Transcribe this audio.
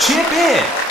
Chip in,